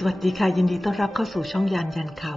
สวัสดีค่ะ ยินดีต้อนรับเข้าสู่ช่องยานยันเขา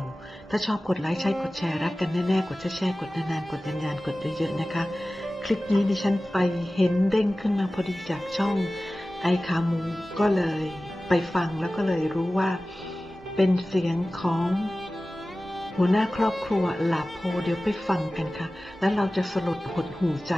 ถ้าชอบกดไลค์ใช้กดแชร์รักกันแน่ๆ กดแชร์กดนานๆ กดยันยันกดเยอะๆนะคะ คลิปนี้ดิฉันไปเห็นเด้งขึ้นมาพอดีจากช่องไอคามูก็เลยไปฟังแล้วก็เลยรู้ว่าเป็นเสียงของหัวหน้าครอบครัวหลาโพเดี๋ยวไปฟังกันค่ะ แล้วเราจะสลดหดหูใจ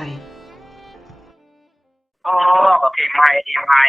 อ๋อก็ทีไม่ทีไม่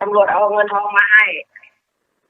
ตำรวจเอาเงินทองมาให้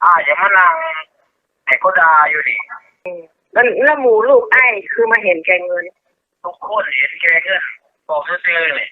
อ่ายังมานั่งไอ้ก็ดาอยู่นี่แล้วแล้วหมูลูกไอ้คือมาเห็นแกเงิน ทุกคนเห็นแกเงินบอกซื่อๆเลย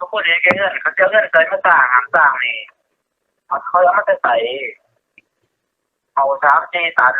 ทุกคนเห็นแกเงินเขาเจอเงินเคยมาสร้างหามสร้างนี่เขาเขาเอามาใส่เอาสามเจตัน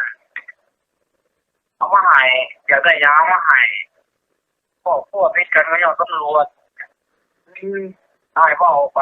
เอามาให้อยากได้ยาเอามาให้พวกพวกพิษกันก็ยอมตำรวจอืมอ้ายบอกไป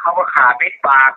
เขาก็ขาปิดปาก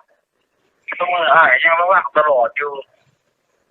ต้องมืออ้ายยังระวังตลอดอยู่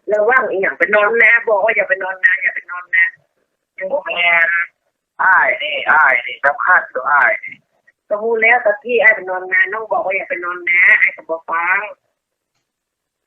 แล้วว่างอีกอย่างไปนอนนะบอกว่าอย่าไปนอนนะอย่าไปนอนนะยังพวกแมนอ้ายนี่อ้ายนี่สำคัญตัวอ้ายนี่ก็พูดแล้วตะกี้ไอ้ไปนอนนะน้องบอกว่าอย่าไปนอนนะไอ้ก็บอกฟัง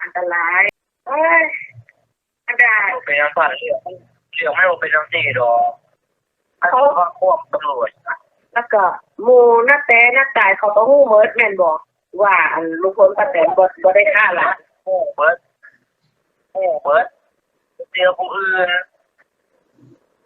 อันตรายเอ้ยอันตรายเป็นยังสั่นเรื่องเรื่องไม่ว่าเป็นยังสี่ดอกไอ้พวกว่าควบตำรวจแล้วก็หมูหน้าแต่หน้าตายเขาก็หู้เมิร์ดแม่นบอก ว่าอันลุงพลป้าแตนบ่บ่ได้ฆ่าหลานโอ้เบิร์ดโอ้เบิร์ดเจอผู้อื่น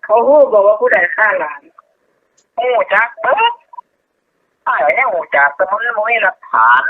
เขาหู้บอกว่าผู้ใดฆ่าหลานโอ้จักเบิร์ดอ้ายเนี่ยโอ้จักแต่มันไม่มีหลักฐาน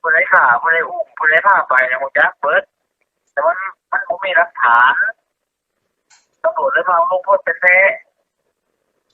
ผู้ใดข่าผู้ใดอุ้มผู้ใดพาไปเนี่ยโอ้จักเบิร์ดแต่มันมันไม่มีหลักฐานตำรวจเลยมาเอาลงโทษเป็นแท้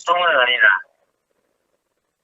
ตรงเนือนี่นะ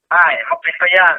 ใช่มันเป็นพยาน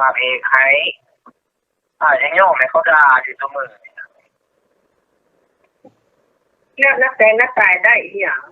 ปากเอกใครใช่ยังย่องในเขาด่าอยู่เสมอนี่นะแล้วหน้าแต่หน้าตายได้อีหยัง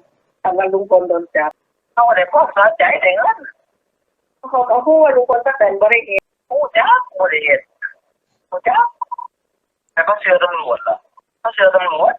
แต่ว่าลุงพลโดนจับเขาได้พอสะใจได้เงินเขาเขาพูดว่าลุงพลป้าแตนบ่ได้เห็นโอ้จ้าบริเหตุโอ้จ้าแต่เขาเชื่อตำรวจเหรอเขาเชื่อตำรวจ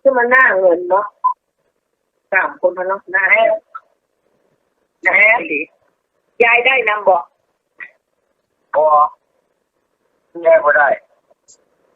คือมันหน้าเงินเนาะสามคนพนเนาะหน้าแน่แน่ดียายได้นำบอก พอแยกไม่ได้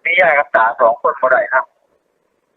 พี่ยายกับตาสองคนไม่ได้ครับ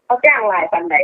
เขาจ้างหลายปันใด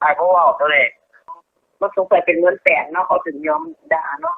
ไอ้พวกว่าตัวเองมันสงสัยเป็นเงินแสนเนาะเขาถึงยอมด่าเนาะ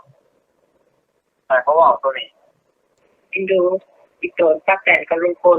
ไอ้พวกว่าตัวนี้อินดูอีโตนป้าแตนกับลุงพล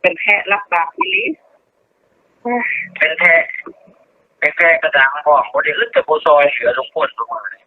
เป็นแค่รับบาปอีหลีเอ้ยเป็นแท้เป็นแท้กระดังบอกบริอึดแต่ผู้ซอยเหลือลุงพลลงมาเลย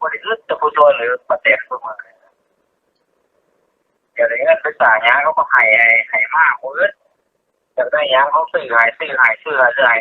บริอึดแต่ผู้ซอยเหลือประแตกลงมาเลย อย่าได้เงินไปสั่งยาเขาก็ให้ไอ้ให้มากมืดอยากได้ยาเขาซื้อให้ซื้อให้ซื้อให้ซื้อให้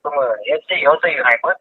เสมอเอฟซีเขาซื้อให้เพิ่น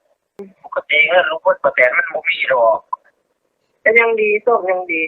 ปกติเงินลุงพลประแตนมันบ่มีดอกแต่ยังดีโชคยังดี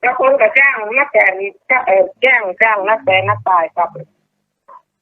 แล้วคนก็จ้างนักแต่นี่จ้างเออจ้างจ้างนักแต่นักตายครับ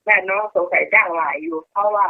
แม่น้องสงสัยจ้างหลายอยู่ เพราะว่า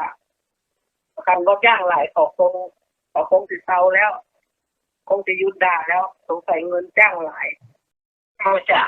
คันบ่จ้างหลายขาคงขาคงสิดเซาแล้ว คงจะหยุดด่าแล้วสงสัยเงินจ้างหลายเขาจะ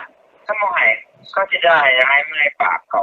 ถ้าไม่ให้เขาจะได้ยังไงไม่ให้ปากเขา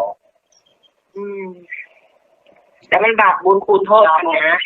อืม แต่มันบาปบุญคุณโทษกันนะ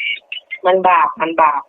มันบาปมันบาป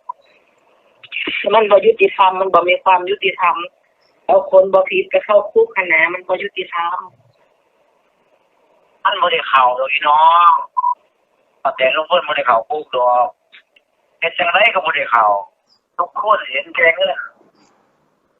มันบ่ยุติธรรมมันบ่มีความยุติธรรมเอาคนบ่ผิดไปเข้าคุกกันนะมันบ่ยุติธรรมมันไม่ได้เข่าเลยพี่น้องประแตนลุงพลไม่ได้เข่าปุ๊กดอกเห็นจังไรก็ไม่ได้เข่า ทุกคนเห็นแกงเงิน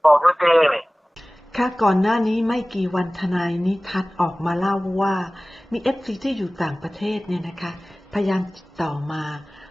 บอกด้วยเลยค่ะก่อนหน้านี้ไม่กี่วันทนายนิทัศน์ออกมาเล่าว่ามีเอฟซีที่อยู่ต่างประเทศเนี่ยนะคะ พยายามติดต่อมา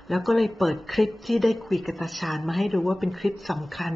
แล้วก็เลยเปิดคลิปที่ได้คุยกับตาชาญมาให้ดูว่าเป็นคลิปสำคัญ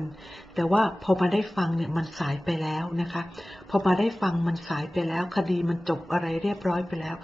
แต่ว่าพอมาได้ฟังเนี่ยมันสายไปแล้วนะคะ พอมาได้ฟังมันสายไปแล้ว คดีมันจบอะไรเรียบร้อยไปแล้ว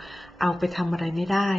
เอาไปทำอะไรไม่ได้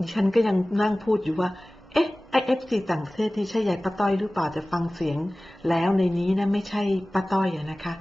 ดิฉันก็ยังนั่งพูดอยู่ว่า เอ๊ะไอเอฟซีต่างประเทศที่ใช่ยายป้าต้อยหรือเปล่าจะฟังเสียง แล้วในนี้นะไม่ใช่ป้าต้อยอะนะคะ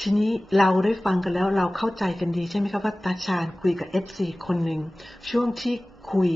ทีนี้เราได้ฟังกันแล้วเราเข้าใจกันดีใช่ไหมครับว่าตาชาญคุยกับเอฟซีคนหนึ่งช่วงที่คุย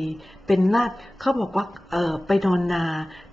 เป็นนาดเขาบอกว่าเออไปนอนนา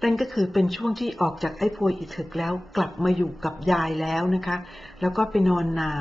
นั่นก็คือเป็นช่วงที่ออกจากไอ้พวยอีถึกแล้วกลับมาอยู่กับยายแล้วนะคะ แล้วก็ไปนอนนา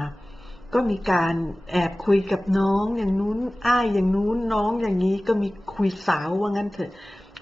ก็มีการแอบคุยกับน้องอย่างนู้น อ้ายอย่างนู้นน้องอย่างนี้ก็มีคุยสาวว่างั้นเถอะ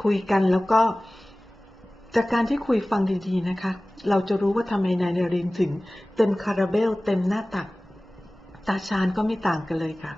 คุยกันแล้วก็ จากการที่คุยฟังดีๆนะคะ เราจะรู้ว่าทำไมนายนรินทร์ถึง เต็มคาราเบล เต็มหน้าตัก ตาชานก็ไม่ต่างกันเลยค่ะ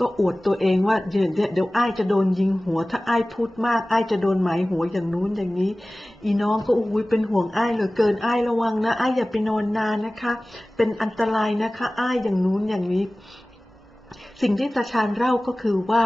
ก็อวดตัวเองว่าเดี๋ยวเดี๋ยวเดี๋ยวอ้จะโดนยิงหัว ถ้าไอ้พูดมากไอ้จะโดนหมายหัวอย่างนู้นอย่างนี้ อีน้องก็อุ้ยเป็นห่วงไอ้เหลือเกินไอ้ระวังนะไอ้อย่าไปนอนนานนะคะ เป็นอันตรายนะคะไอ้อย่างนู้นอย่างนี้ สิ่งที่ตาชาญเล่าก็คือว่า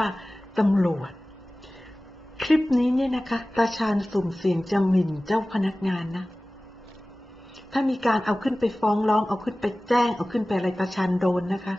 ตำรวจ คลิปนี้เนี่ยนะคะตาชาญสุ่มเสี่ยงจะหมิ่นเจ้าพนักงานนะถ้ามีการเอาขึ้นไปฟ้องร้อง เอาขึ้นไปแจ้ง เอาขึ้นไปอะไรตาชาญโดนนะคะ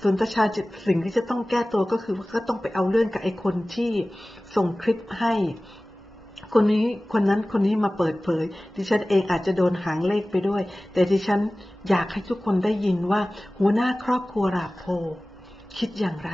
ส่วนตาชาจะสิ่งที่จะต้องแก้ตัวก็คือว่าก็ต้องไปเอาเรื่องกับไอ้คนที่ส่งคลิปให้ คนนี้คนนั้นคนนี้มาเปิดเผย ดิฉันเองอาจจะโดนหางเลขไปด้วย แต่ดิฉันอยากให้ทุกคนได้ยินว่า หัวหน้าครอบครัวราโพคิดอย่างไร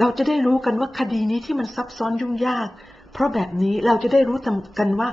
เราจะได้รู้กันว่าคดีนี้ที่มันซับซ้อนยุ่งยาก เพราะแบบนี้เราจะได้รู้กันว่า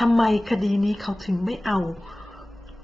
ทำไมคดีนี้เขาถึงไม่เอา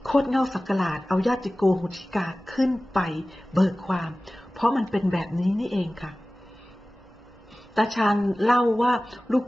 โคตรเงาสักกลาดเอาญาติโกโหติกาขึ้นไปเบิกความ เพราะมันเป็นแบบนี้นี่เองค่ะตาชาญเล่าว่า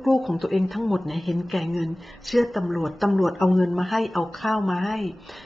ลูกๆของตัวเองทั้งหมดเนี่ยเห็นแก่เงิน เชื่อตำรวจตำรวจเอาเงินมาให้เอาข้าวมาให้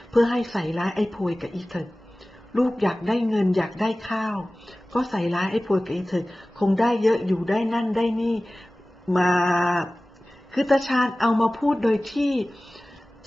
เพื่อให้ใส่ร้ายไอ้พวยกับอีเถิดลูกอยากได้เงินอยากได้ข้าว ก็ใส่ร้ายไอ้พวยกับอีเถิดคงได้เยอะอยู่ได้นั่นได้นี่มาคือตาชาญเอามาพูดโดยที่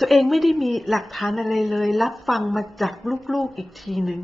ตัวเองไม่ได้มีหลักฐานอะไรเลย รับฟังมาจากลูกๆอีกทีหนึ่ง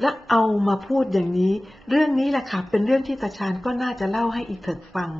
และเอามาพูดอย่างนี้ เรื่องนี้แหละค่ะเป็นเรื่องที่ตาชาญก็น่าจะเล่าให้อีเถิกฟัง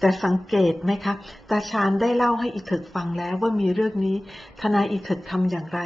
แต่สังเกตไหมคะตาชาญได้เล่าให้อีเถิกฟังแล้วว่ามีเรื่องนี้ ทนายอีเถิกทำอย่างไร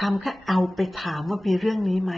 ทำแค่เอาไปถามว่ามีเรื่องนี้ไหม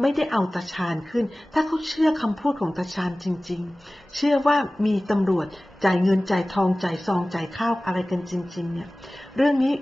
ไม่ได้เอาตาชาญขึ้น ถ้าเขาเชื่อคำพูดของตาชาญจริง ๆ เชื่อว่ามีตำรวจจ่ายเงินจ่ายทองจ่ายซองจ่ายข้าวอะไรกันจริง ๆ เนี่ย เรื่องนี้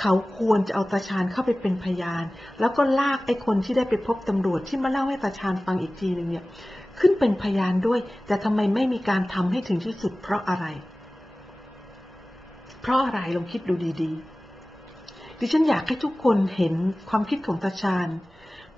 เขาควรจะเอาตาชาญเข้าไปเป็นพยาน แล้วก็ลากไอ้คนที่ได้ไปพบตำรวจที่มาเล่าให้ตาชาญฟังอีกทีหนึ่งเนี่ย ขึ้นเป็นพยานด้วย แต่ทำไมไม่มีการทำให้ถึงที่สุด เพราะอะไร เพราะอะไรลองคิดดูดี ๆ ดิฉันอยากให้ทุกคนเห็นความคิดของตาชาญ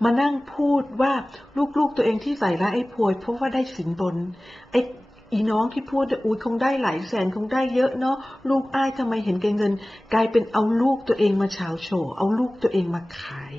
มานั่งพูดว่าลูกๆตัวเองที่ใส่ร้ายไอ้พวยเพราะว่าได้สินบนไอ้อีน้องที่พูดอุ้ยคงได้หลายแสนคงได้เยอะเนาะลูกอ้ายทำไมเห็นแก่เงิน กลายเป็นเอาลูกตัวเองมาเฉาโฉเอาลูกตัวเองมาขาย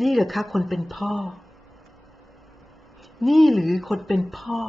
นี่เหรอคะคนเป็นพ่อ นี่หรือคนเป็นพ่อ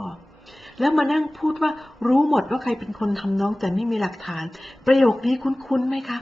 แล้วมานั่งพูดว่ารู้หมดว่าใครเป็นคนทำน้องแต่ไม่มีหลักฐาน ประโยคนี้คุ้นๆไหมคะ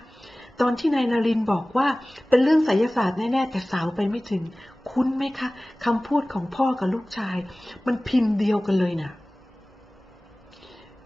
ตอนที่นายนารินบอกว่าเป็นเรื่องไสยศาสตร์แน่ๆแต่สาวไปไม่ถึง คุ้นไหมคะคำพูดของพ่อกับลูกชาย มันพิมพ์เดียวกันเลยนะ่ะ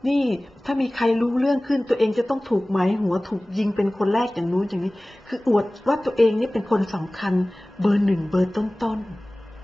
นี่ถ้ามีใครรู้เรื่องขึ้นตัวเองจะต้องถูกหมายหัวถูกยิงเป็นคนแรกอย่างนู้นอย่างนี้ คืออวดว่าตัวเองนี่เป็นคนสำคัญเบอร์หนึ่งเบอร์ต้น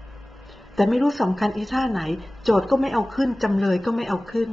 ๆแต่ไม่รู้สำคัญอีท่าไหน โจทย์ก็ไม่เอาขึ้นจำเลยก็ไม่เอาขึ้น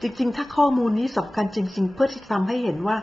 จริงๆ ถ้าข้อมูลนี้สำคัญจริง ๆ เพื่อที่ทำให้เห็นว่า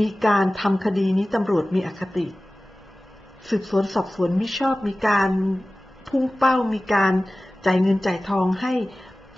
มีการทำคดีนี้ตำรวจมีอคติ สืบสวนสอบสวนไม่ชอบมีการพุ่งเป้ามีการจ่ายเงินจ่ายทองให้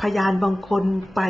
พยานบางคนไป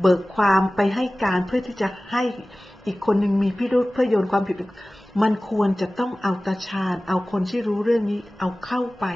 เบิกความไปให้การเพื่อที่จะให้อีกคนหนึ่งมีพิรุธเพื่อโยนความผิด มันควรจะต้องเอาตาชาญเอาคนที่รู้เรื่องนี้เอาเข้าไป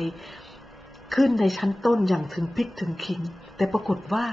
ขึ้นในชั้นต้นอย่างถึงพิกถึงขิง แต่ปรากฏว่า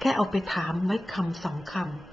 แค่เอาไปถามไว้คำสองคำ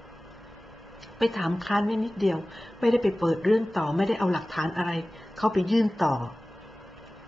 ไปถามค้านไม่นิดเดียว ไม่ได้ไปเปิดเรื่องต่อไม่ได้เอาหลักฐานอะไร เข้าไปยื่นต่อ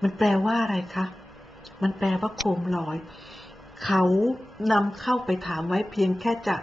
มันแปลว่าอะไรคะ มันแปลว่าโคมลอย เขานำเข้าไปถามไว้เพียงแค่จะ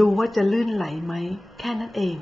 ดูว่าจะลื่นไหลไหม แค่นั้นเอง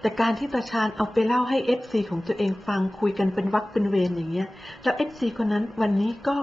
แต่การที่ตาชาญเอาไปเล่าให้เอฟซีของตัวเองฟังคุยกันเป็นวักเป็นเวรอย่างเงี้ย แล้วเอฟซีคนนั้นวันนี้ก็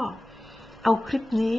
เอาคลิปนี้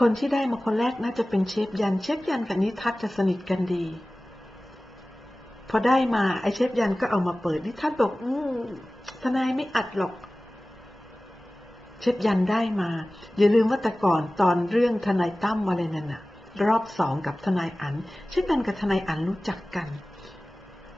คนที่ได้มาคนแรกน่าจะเป็นเชฟยัน เชฟยันกับนิทัศน์จะสนิทกันดี พอได้มาไอเชฟยันก็เอามาเปิดนิทัศน์บอกอืมทนายไม่อัดหรอกเชฟยันได้มา อย่าลืมว่าแต่ก่อนตอนเรื่องทนายตั้มอะไรนั่นน่ะ รอบสองกับทนายอันเชฟยันกับทนายอันรู้จักกัน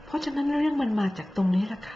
เพราะฉะนั้นเรื่องมันมาจากตรงนี้แหละค่ะ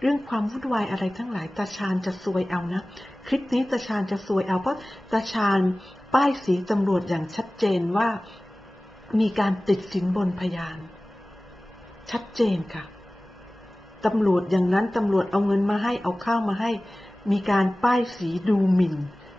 เรื่องความวุ่นวายอะไรทั้งหลายตาชาญจะซวยเอานะ คลิปนี้ตาชาญจะซวยเอาเพราะตาชาญ ป้ายสีตำรวจอย่างชัดเจนว่ามีการติดสินบนพยาน ชัดเจนค่ะตำรวจอย่างนั้นตำรวจเอาเงินมาให้เอาข้าวมาให้ มีการป้ายสีดูหมิ่น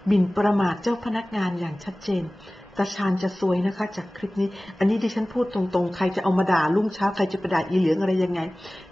หมิ่นประมาทเจ้าพนักงานอย่างชัดเจน ตาชาญจะซวยนะคะ จากคลิปนี้ อันนี้ดิฉันพูดตรงๆ ใครจะเอามาด่าลุ่งเช้าใครจะไปด่าอีเหลืองอะไรยังไง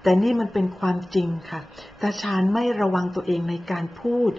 แต่นี่มันเป็นความจริงค่ะ ตาชาญไม่ระวังตัวเองในการพูด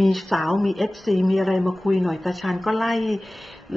มีสาวมีเอฟซีมีอะไรมาคุยหน่อยตาชาญก็ไล่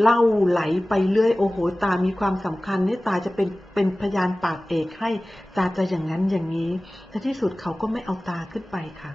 เล่าไหลไปเรื่อยโอ้โห ตามีความสำคัญนี่ตาจะเป็นเป็นพยานปากเอกให้ตาจะอย่างนั้นอย่างนี้แต่ที่สุดเขาก็ไม่เอาตาขึ้นไปค่ะ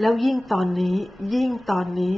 แล้วยิ่งตอนนี้ยิ่งตอนนี้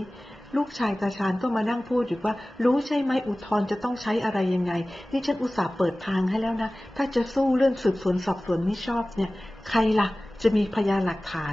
ลูกชายตาชาญก็มานั่งพูดอยู่ว่า รู้ใช่ไหมอุทธรจะต้องใช้อะไรยังไง นี่ฉันอุตส่าห์เปิดทางให้แล้วนะ ถ้าจะสู้เรื่องสืบสวนสอบสวนไม่ชอบเนี่ย ใครล่ะ จะมีพยานหลักฐาน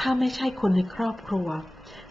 ถ้าไม่ใช่คนในครอบครัว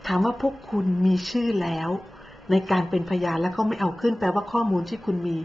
ถามว่าพวกคุณมีชื่อแล้ว ในการเป็นพยานแล้วเขาไม่เอาขึ้นแปลว่าข้อมูลที่คุณมี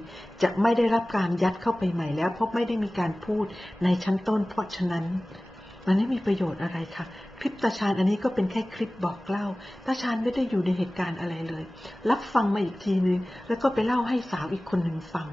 จะไม่ได้รับการยัดเข้าไปใหม่แล้ว เพราะไม่ได้มีการพูดในชั้นต้นเพราะฉะนั้น มันไม่มีประโยชน์อะไรค่ะ คลิปตาชาญอันนี้ก็เป็นแค่คลิปบอกเล่าตาชาญไม่ได้อยู่ในเหตุการณ์อะไรเลย รับฟังมาอีกทีนึง แล้วก็ไปเล่าให้สาวอีกคนหนึ่งฟัง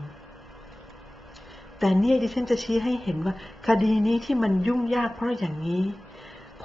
แต่เนี่ยดิฉันจะชี้ให้เห็นว่า คดีนี้ที่มันยุ่งยากเพราะอย่างนี้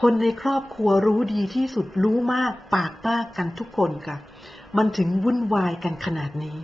คนในครอบครัวรู้ดีที่สุดรู้มากปากมากกันทุกคนค่ะ มันถึงวุ่นวายกันขนาดนี้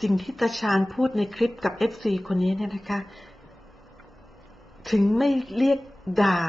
สิ่งที่ตาชาญพูดในคลิปกับ FC คนนี้เนี่ยนะคะ ถึงไม่เรียกด่า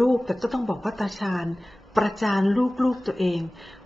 ลูกแต่ก็ต้องบอกว่าตาชาญประจานลูกๆตัวเอง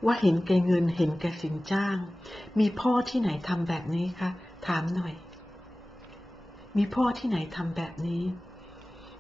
ว่าเห็นแก่เงินเห็นแก่สินจ้าง มีพ่อที่ไหนทำแบบนี้คะถามหน่อย มีพ่อที่ไหนทำแบบนี้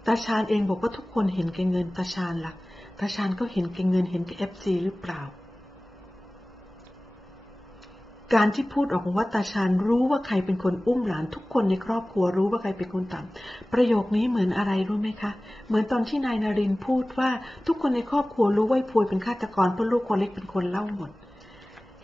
ตาชาญเองบอกว่าทุกคนเห็นแก่เงินตาชาญละ่ะตาชาญก็เห็นแก่เงินเห็นแก่เอฟซีหรือเปล่า การที่พูดออกมาว่าตาชาญรู้ว่าใครเป็นคนอุ้มหลานทุกคนในครอบครัวรู้ว่าใครเป็นคนทำประโยคนี้เหมือนอะไรรู้ไหมคะ เหมือนตอนที่นายนารินพูดว่าทุกคนในครอบครัวรู้ว่าไอ้พวยเป็นฆาตกรเพราะลูกคนเล็กเป็นคนเล่าหมด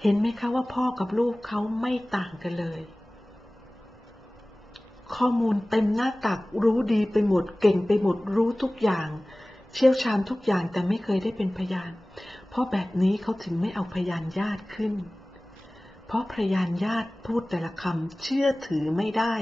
เห็นไหมคะว่าพ่อกับลูกเขาไม่ต่างกันเลย ข้อมูลเต็มหน้าตักรู้ดีไปหมด เก่งไปหมดรู้ทุกอย่าง เชี่ยวชาญทุกอย่างแต่ไม่เคยได้เป็นพยาน เพราะแบบนี้เขาถึงไม่เอาพยานญาติขึ้น เพราะพยานญาติพูดแต่ละคำเชื่อถือไม่ได้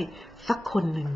สักคนหนึ่ง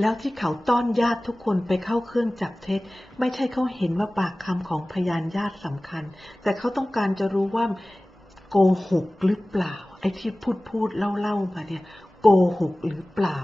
แล้วที่เขาต้อนญาติทุกคนไปเข้าเครื่องจับเท็จ ไม่ใช่เขาเห็นว่าปากคำของพยานญาติสำคัญ แต่เขาต้องการจะรู้ว่าโกหกหรือเปล่า ไอ้ที่พูดพูดเล่าเล่ามาเนี่ย โกหกหรือเปล่า